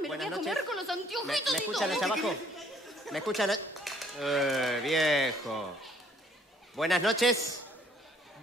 ¿Me, anteojitos me y escuchan todo. allá abajo? ¿Me escuchan? a- Eh, viejo. Buenas noches.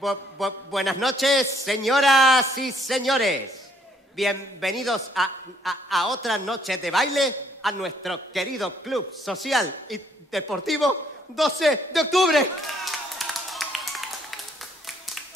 Bu- bu- buenas noches, señoras y señores. Bienvenidos a, a- a otra noche de baile a nuestro querido Club Social y Deportivo 12 de octubre.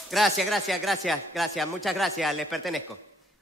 Gracias, gracias, gracias, gracias, muchas gracias, les pertenezco.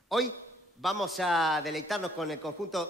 Hoy vamos a deleitarnos con el conjunto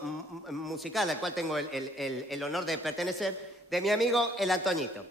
musical al cual tengo el, el- el- el honor de pertenecer, de mi amigo el Antoñito.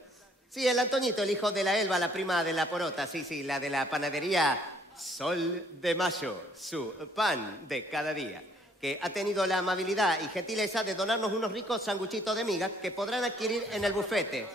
Sí, el Antoñito, el hijo de la Elba, la prima de la Porota, sí, sí, la de la panadería Sol de Mayo, su pan de cada día, que ha tenido la amabilidad y gentileza de donarnos unos ricos sanguchitos de migas que podrán adquirir en el bufete.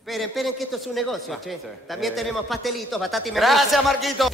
Esperen, esperen que esto es un negocio, che. También tenemos pastelitos, batata y. Gracias, Marquito.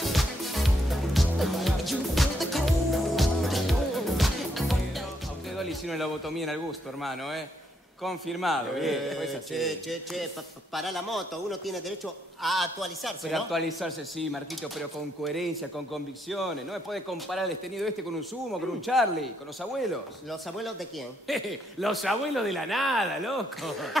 A usted dos le hicieron la lobotomía en el gusto, hermano, ¿eh? Confirmado, bien. pues así. Che, che, che, pa- pa- para la moto, uno tiene derecho a actualizarse, Pero ¿no? actualizarse sí, Marquito, pero con coherencia, con convicciones. No me puede comparar el estenido este con un sumo, con un Charlie, con los abuelos. ¿Los abuelos de quién? Los abuelos de la nada, loco.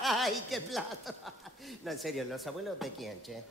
¡Ay, qué plata! No, en serio, ¿los abuelos de quién, che?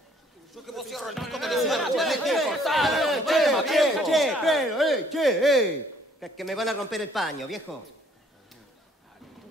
che, che, pero, eh, che, eh. Que- Que me van a romper el paño, viejo.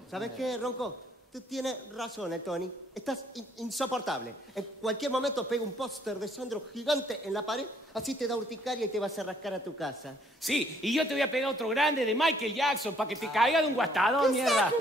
¿Sabes qué, Ronco? Tú tienes razón, eh, Tony. Estás in- insoportable. En cualquier momento pega un póster de Sandro gigante en la pared, así te da urticaria y te vas a rascar a tu casa. Sí, y yo te voy a pegar otro grande de Michael Jackson para que te caiga de un guastadón, mierda.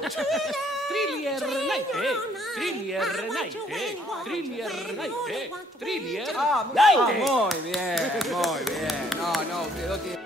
Trillier Night, eh. Trillier Night, eh. Trillier Night, eh. Trillier Ah, Night. muy bien, muy bien. No, no, usted dos tiene...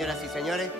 Señoras y señores,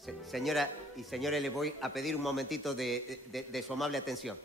se- señora y señores, les voy a pedir un momentito de, de- de su amable atención.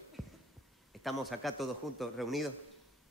Estamos acá todos juntos, reunidos,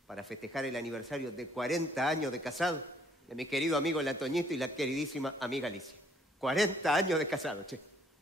para festejar el aniversario de 40 años de casado de mi querido amigo el Antoñito y la queridísima amiga Alicia. 40 años de casado, che.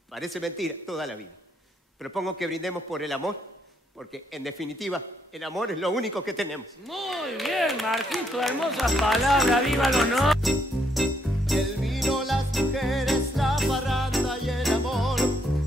Parece mentira, toda la vida. Propongo que brindemos por el amor, porque en definitiva, el amor es lo único que tenemos. Muy bien, Marquito, hermosas palabras, viva. El vino, las mujeres, la parranda y el amor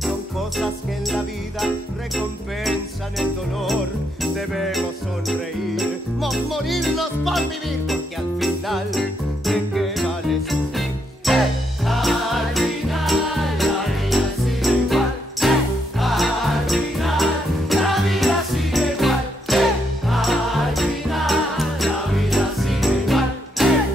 son cosas que en la vida recompensan el dolor. Debemos sonreír, mo- morirnos por vivir, porque al final